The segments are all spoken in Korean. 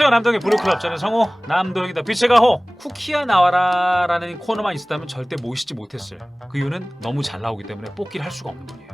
안녕하세요. 남동의 브루클럽 저는 성호 남동이다 빛의 가호 쿠키야 나와라 라는 코너만 있었다면 절대 모시지 못했을. 그 이유는 너무 잘 나오기 때문에 뽑기를 할 수가 없는 분이에요.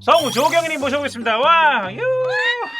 성우 조경님 모셔보겠습니다. 와 유,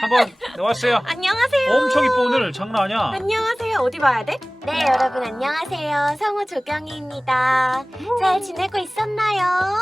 한번 나왔어요 안녕하세요. 엄청 이뻐 오늘 장난 아니야 안녕하세요. 어디 봐야 돼? 네, 여러분 안녕하세요. 성우 조경희입니다. 잘 지내고 있었나요?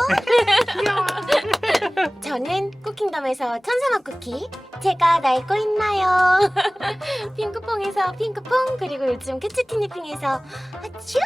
저는 쿠킹덤에서 천사맛 쿠키. 제가 날고 있나요? 핑크퐁에서 핑크퐁 그리고 요즘 캐치티니핑에서 아츄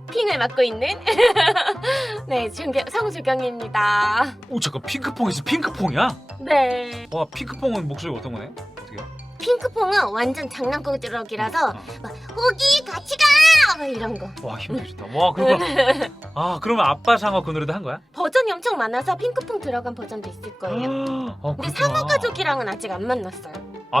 핑을 맡고 있는 네 조경, 성우 조경희입니다. 오 잠깐 핑크퐁에서 핑크퐁이야? 네. 와 핑크퐁은 목소리 어떤 거네? 어떻게 핑크퐁은 완전 장난꾸러기라서 어. 막 호기 같이 가! 막 이런 거. 와 힘이 좋다 와 그러고 아 그러면 아빠 상어 그 노래도 한 거야? 버전이 엄청 많아서 핑크퐁 들어간 버전도 있을 거예요. 어, 근데 그렇구나. 상어 가족이랑은 아직 안 만났어요. 아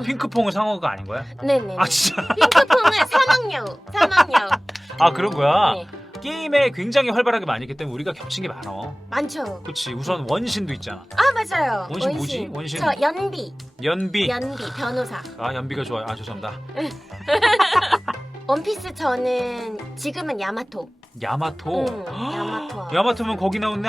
핑크퐁은 상어가 아닌 거야? 네네. 아 진짜 핑크퐁은 사막여우, 사막여우. 아 그런 거야? 네, 게임에 굉장히 활발하게 많이 있기 때문에 우리가 겹친 게 많아 많죠. 그치 우선 원신도 있잖아 아 맞아요. 원신 뭐지? 원신? 저 연비, 연비 연비 변호사. 아 연비가 좋아요 아 죄송합니다 원피스 저는 지금은 야마토. 야마토 응, 야마토. 야마토면 거기 나오는 애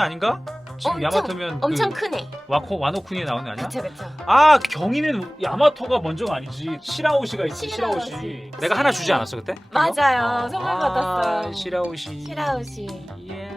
아닌가? 지금 엄청, 야마토면 엄청 그 크네. 와코 와노쿤이 나오는 애 아니야? 그쵸 그쵸. 아 경이는 야마토가 먼저가 아니지 시라오시가 있지 시라오시. 시라오시 내가 하나 주지 않았어 그때? 맞아요. 어. 선물 아, 받았어요. 시라오시 시라오시. 예.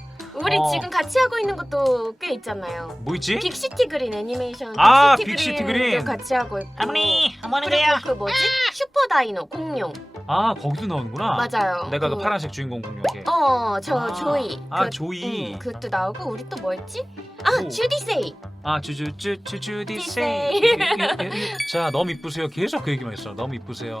우리 어. 지금 같이 하고 있는 것도 꽤 있잖아요. 뭐 있지? 빅시티 그린 애니메이션 아, 빅시티, 그린도 그린. 같이 하고 있고 할머니 뭐 하는 그리고 그 뭐지 슈퍼 다이노 공룡 아 거기도 나오는구나. 맞아요. 내가 그 그- 파란색 주인공 공룡에. 어 저 아. 조이. 아 그- 조이. 응, 그것도 나오고 우리 또 뭐였지? 아 오. 주디세이. 아 주주주주주디세이. 디세이. 자 너무 이쁘세요. 계속 그 얘기만 했어. 너무 이쁘세요.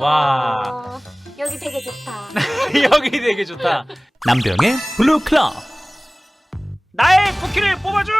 와. 어, 여기 되게 좋다. 여기 되게 좋다. 남병의 블루 클럽. 나의 쿠키를 뽑아줘!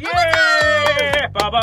예! 빠밤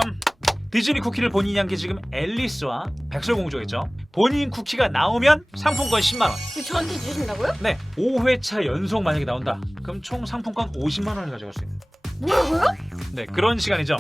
디즈니 쿠키를 본인이 한 게 지금 앨리스와 백설공주겠죠? 본인 쿠키가 나오면 상품권 10만원. 이거 저한테 주신다고요? 네 5회차 연속 만약에 나온다. 그럼 총 상품권 50만 원을 가져갈 수 있는. 뭐라고요? 네 그런 시간이죠.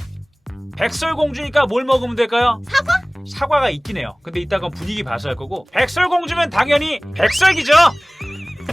백설공주니까 뭘 먹으면 될까요? 사과? 사과가 있긴 해요. 근데 이따가 분위기 봐서 할 거고. 백설공주면 당연히 백설기죠.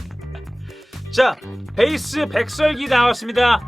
자 베이스 백설기 나왔습니다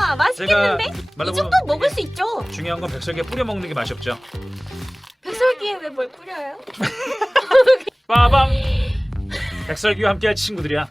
우와 맛있겠는데? 이 말로 정도 먹을 수 있죠. 중요한 건 백설기에 뿌려 먹는 게 맛이 없죠. 백설기에 왜 뭘 뿌려요? 빠밤! 백설기와 함께할 친구들이야.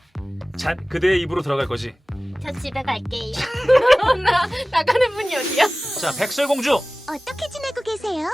자, 그대의 입으로 들어갈 거지. 저 집에 갈게요. 나 나가는 분이 어디야? 자 백설공주! 어떻게 지내고 계세요?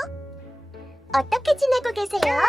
어떻게 지내고 계세요?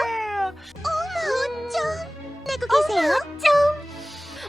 어머, 좀 지내고 계세요?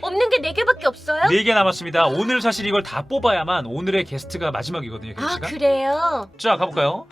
좀 없는 게 네 개밖에 없어요? 네 개 남았습니다. 오늘 사실 이걸 다 뽑아야만 오늘의 게스트가 마지막이거든요 아 게스트가. 그래요? 자 가볼까요?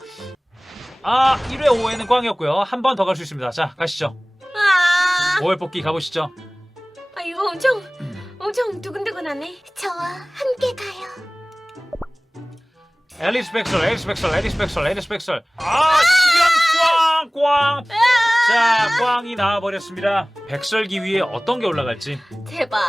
아 1회 5회는 꽝이었고요. 한 번 더 갈 수 있습니다. 자 가시죠. 아, 5회 뽑기 가보시죠. 아 이거 엄청 엄청 두근두근하네. 저와 함께 가요. 앨리스 백설 앨리스 백설 앨리스 백설 앨리스 백설. 아 시간 꽝 꽝. 자 꽝이 나와버렸습니다. 백설기 위에 어떤 게 올라갈지 제발.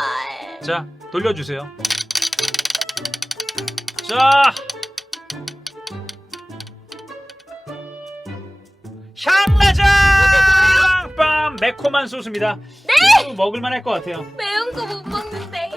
자 돌려주세요. 자. 향라장 빰 매콤한 소스입니다. 네! 먹을만 할 것 같아요. 매운 거 못 먹는데.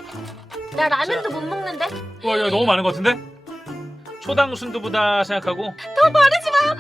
나 라면도 못 먹는데. 와 이거 너무 많은 것 같은데? 초당 순두부다 생각하고. 더 바르지 마요.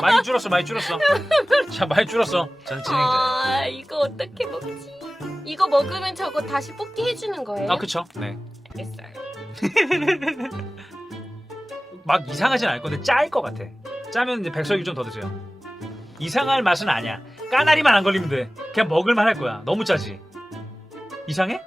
많이 줄었어 많이 줄었어. 자 많이 줄었어. 전 진행자. 아 이거 어떻게 먹지? 이거 먹으면 저거 다시 뽑기 해주는 거예요? 아 그쵸 네 알겠어요. 막 이상하진 않을 건데 짤 것 같아. 짜면 이제 백설기 좀 더 드세요. 이상할 맛은 아니야. 까나리만 안 걸리면 돼. 그냥 먹을만 할 거야. 너무 짜지. 이상해?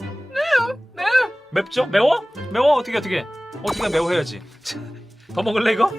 매워. 맵죠? 매워? 매워? 어떻게 어떻게? 어떻게 매워 해야지. 더 먹을래 이거?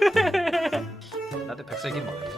나도 백설기 먹어야지.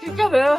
진짜 매워.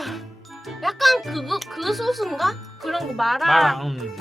약간 그거 그 소스인가? 그런 거 마라. 아, 음.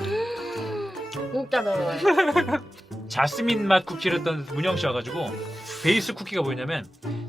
진짜 매워 요. 자스민 맛 쿠키를 했던 문영 씨 와가지고 베이스 쿠키가 뭐였냐면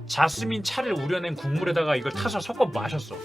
자스민 차를 우려낸 국물에다가 이걸 타서 섞어 마셨어.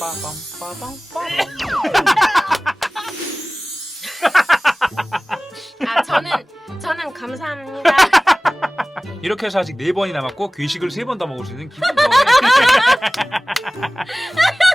빠밤 빠밤 아 저는 저는 감사합니다. 이렇게 해서 아직 네 번이 남았고 괴식을 세 번 더 먹을 수 있는 기분 좋은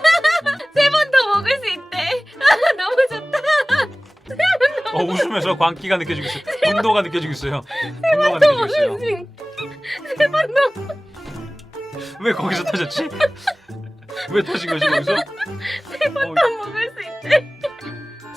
먹을 수 있대. 너무 좋다. 어, 웃으면서 광기가 느껴지고 있어요. 분노가 느껴지고 있어요. 분노가 느껴지고 있어요. 세번 더. 왜 거기서 터졌지? 왜 터진 거지 거기서? 어, 더 먹을 수 있대.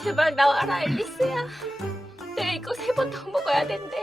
제발 나와라 앨리스야. 내가 이거 세 번 더 먹어야 된대.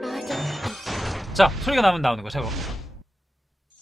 맞아. 자 소리가 나면 나오는 거 새거.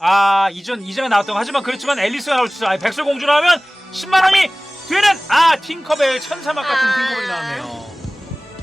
아 이전 이전에 나왔던 거 하지만 그렇지만 앨리스가 나올 수 있어. 아니, 백설공주 나오면 10만 원이 되는 아 팅커벨 천사막 같은 아. 팅커벨이 나왔네요.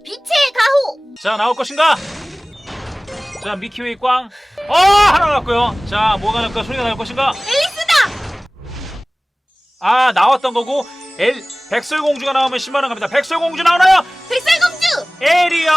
빛의 가호. 자 나올 것인가? 자 미키웨이 꽝. 어 하나 나왔고요. 자 뭐가 나올까 소리가 나올 것인가? 앨리스다. 아 나왔던 거고 엘 백설공주가 나오면 10만 원 갑니다. 백설공주 나오나요? 백설공주. 에리얼.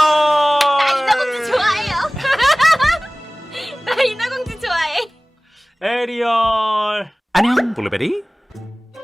에리얼. 안녕 블루베리.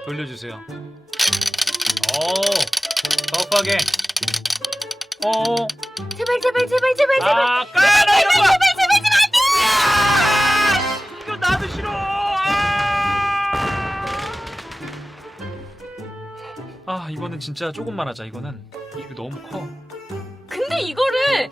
돌려주세요. 오 덕하게. 오. 제발 제발 제발 제발 제발. 아 까라 이런 거. 제발 제발 제발 안 돼. 이거 나도 싫어. 아! 아 이거는 진짜 조금만 하자 이거는 이거 너무 커 근데 이거를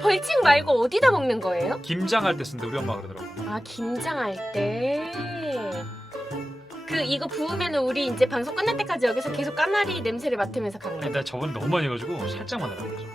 벌칙 말고 어디다 먹는 거예요? 김장할 때 쓴다 우리 엄마가 그러더라고 아 김장할 때. 그 이거 부으면은 우리 이제 방송 끝날 때까지 여기서 계속 까나리 냄새를 맡으면서 가는 아니 거야. 나 저번에 너무 많이 해가지고 살짝만 하라고 그래서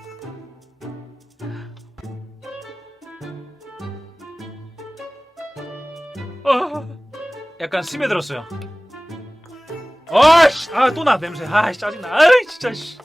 아, 약간 스며들었어요 아씨 아또 나 냄새 아이 짜증나 아이 진짜 씨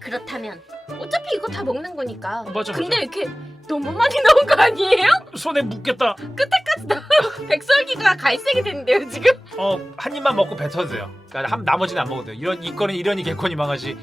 그렇다면 어차피 이거 다 먹는 거니까. 맞아, 근데 맞아. 이렇게 너무 많이 넣은 거 아니에요? 손에 묻겠다 끝에까지 넣어. 백설기가 갈색이 됐는데요 지금. 어 한 입만 먹고 뱉어도 돼요 그러니까 한 나머지는 안 먹어도 돼요 이런 이거는 이러니 개코니 망하지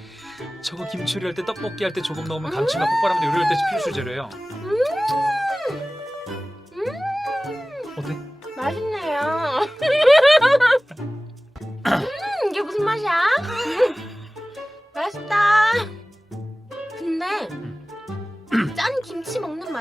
저거 김치 요리할 때 떡볶이 할 때 조금 넣으면 감칠맛 폭발하는데 요리할 때 필수 재료예요 어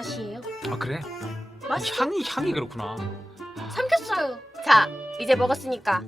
맛이에요. 아 그래? 맛있어. 향이 향이 그렇구나 삼켰어요. 자, 이제 먹었으니까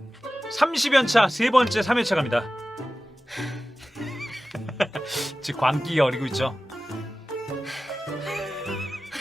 30연차 세 번째 3회차 갑니다 지금 광기가 어리고 있죠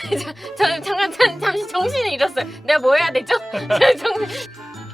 저 잠깐 잠, 잠시 정신을 잃었어요. 내가 뭐 해야 되죠? 저 정신-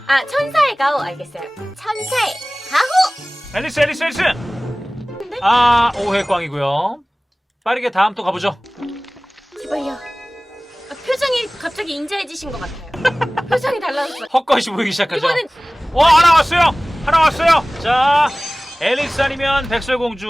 아 천사의 가호 알겠어요. 천사의 가호. 앨리스 앨리스 앨리스 아 5회 꽝이고요 빠르게 다음 또 가보죠 갑자기 인자해지신 것 같아요. 표정이 달라졌어요. 헛것이 보이기 시작하죠 이번엔 어 하나 왔어요 하나 왔어요 자 앨리스 아니면 백설공주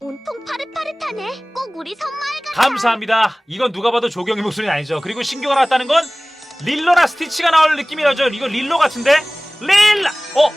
온통 파릇파릇하네. 꼭 우리 선물 감사합니다 이건 누가 봐도 조경이 목소리는 아니죠 그리고 신규가 나왔다는 건 릴로나 스티치가 나올 느낌이 나죠 이거 릴로 같은데 릴라 어?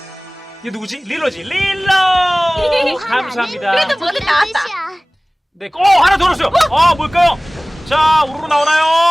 이게 누구지? 릴로지 릴로 감사합니다 그래도 뭐든 나왔다. 네, 어 하나 더 넣었어요. 아 뭘까요? 자 우르르 나오나요?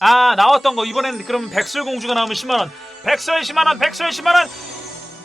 아 나왔던 거 이번엔 그럼 백설공주가 나오면 10만 원. 백설 10만 원, 백설 10만 원.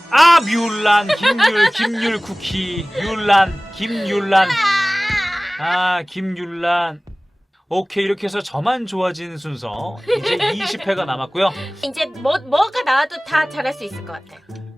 아 뮬란, 김율, 김율 쿠키, 율란, 김율란. 아 김율란. 오케이 이렇게 해서 저만 좋아진 순서 이제 20회가 남았고요. 이제 뭐 뭐가 나와도 다 잘할 수 있을 것 같아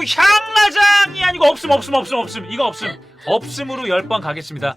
없음이 아니고 향라장이 아니고 없음 없음 없음 없음. 이거 없음. 없음으로 10번 가겠습니다.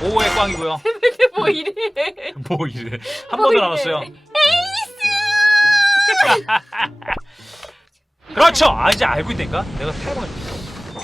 5회 꽝이고요. 뭐 이래? 뭐 이래. 한 뭐번더 이래? 남았어요. 그렇죠. 아 이제 알고 있다니까? 내가 탈모가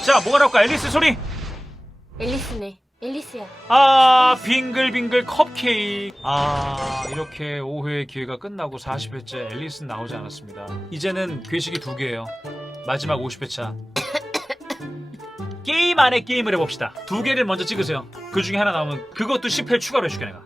자 뭐가 나올까? 앨리스 소리. 앨리스네. 앨리스야. 아 빙글빙글 컵케이크. 아 이렇게 5회의 기회가 끝나고 40회째 앨리스는 나오지 않았습니다. 이제는 괴식이 두 개예요 마지막 50회차 게임 안에 게임을 해봅시다 두 개를 먼저 찍으세요 그 중에 하나 나오면 그것도 10회 추가로 해줄게 내가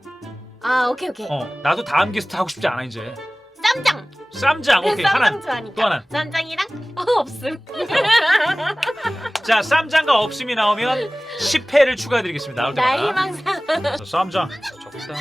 아 오케이 오케이. 어 나도 다음 게스트 하고 싶지 않아 이제 쌈장. 쌈장 오케이 쌈장 하나 좋아하니까. 또 하나. 쌈장이랑 어 없음. 자 쌈장과 없음이 나오면 10회를 추가해드리겠습니다 나올 나의 때마다 희망사. 자, 쌈장 적당히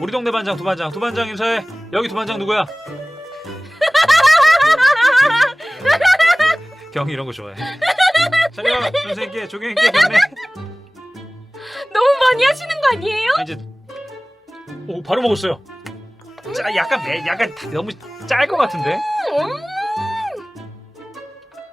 우리 동네 반장 두 반장 두 반장 인사해 여기 두 반장 누구야? 경이 이런 거 좋아해 차려 선생님께 조경님께 경례 너무 많이 하시는 거 아니에요? 아, 이제 오 바로 먹었어요 짜 약간 매 약간 너무 짤 것 같은데 음,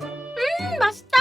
음 맛있다.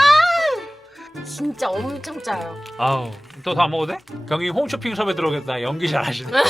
진짜 엄청 짜요. 아우 또 다 안 먹어도 돼? 경이 홈쇼핑 숍에 들어오겠다 연기 잘하시네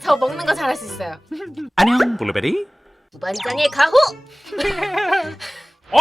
저 먹는 거 잘할 수 있어요. 안녕 블루베리 무반장의 가호. 어!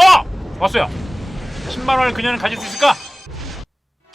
왔어요 10만 원을 그녀는 가질 수 있을까?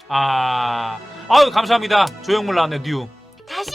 아 아유 감사합니다 조형물 나왔네 뉴 다시.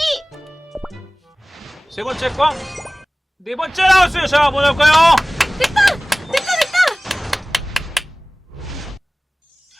세 번째 꽝! 네 번째 나왔어요! 자, 뭐 나올까요? 됐다. 됐다. 됐다.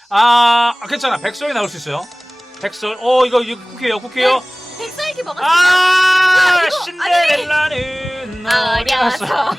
아, 아, 괜찮아. 백설이 나올 수 있어요. 백설. 어, 이거, 이거 쿠키예요 쿠키예요 백설기 먹었어. 아, 이거, 신데렐라는 어려서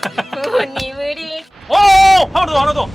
부모님을 잃. 어, 하나 더, 하나 더.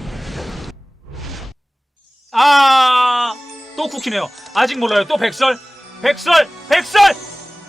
아, 또 쿠키네요. 아직 몰라요. 또 백설. 백설, 백설!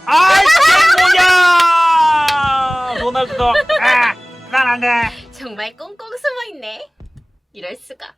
아, 이게 뭐야! 도날드 덕. 아, 난안 돼. 정말 꽁꽁 숨어 있네. 이럴 수가.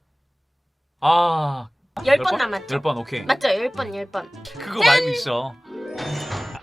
아, 열 번 남았죠. 열 번, 오케이. 맞죠? 열 번, 열 번. 그거 말고 있어.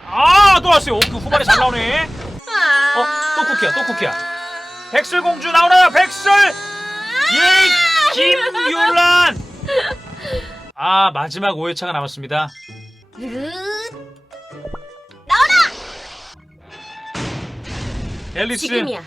아, 또 왔어요. 오, 그 후반에 잘 나오네. 아. 어, 또 쿠키야, 또 쿠키야. 백설 공주 나오나요? 백설! 예, 김율란! 아, 마지막 5회차가 남았습니다. 르. 앨리스 지금이야.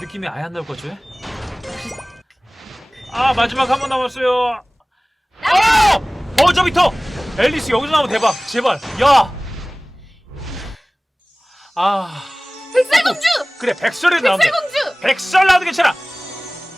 느낌이 아예 안 나올 것 같죠? 아, 마지막 한 번 남았어요. 어! 버저비터! 앨리스 여기서 나오면 대박. 제발. 야! 아, 백설공주. 그래, 백설이 나오면 돼. 백설공주. 백설 나와도 괜찮아.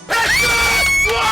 백설! 우와!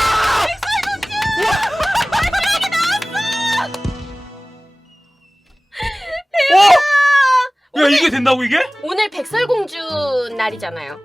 와! 야 이게 된다고 이게? 야 오늘 백설공주 날이잖아요.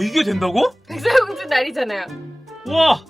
이게 된다고? 백설공주 날이잖아요. 와!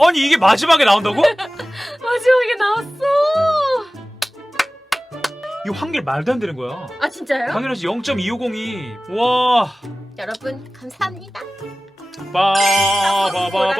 아니 이게 마지막에 나온다고? 마지막에 나왔어. 이 확률 말도 안 되는 거야. 아 진짜요? 당연하지 0.250이 와 여러분 감사합니다. 빠바바바바바바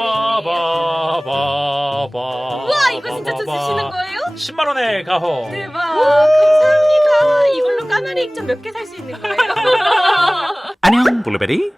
우와 이거 진짜 저 쓰시는 거예요? 10만 원의 가호. 대박 감사합니다. 이걸로 까나리 액젓 몇 개 살 수 있는 거예요? 안녕 블루베리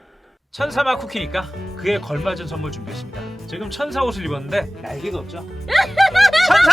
천사마 쿠키니까 그에 걸맞은 선물 준비했습니다 지금 천사 옷을 입었는데 날개가 없죠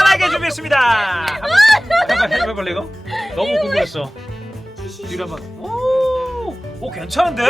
날개 준비했습니다 한번 한번 해볼래 이거? 너무 궁금했어 뒤로 한번 오, 오 괜찮은데?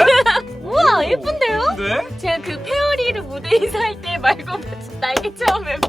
우와 예쁜데요? 근데? 제가 그 페어리를 무대 인사할 때 말고 날개 처음 해봐.